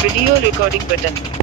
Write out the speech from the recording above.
video recording button.